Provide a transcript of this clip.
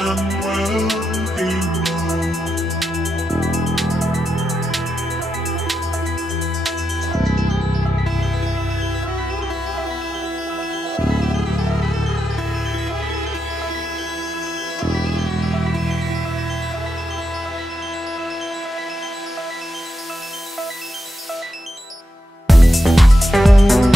and well.